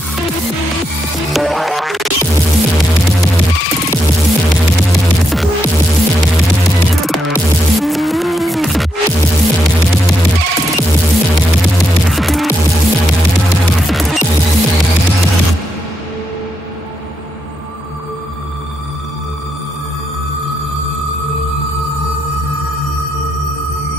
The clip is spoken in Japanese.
Yeah.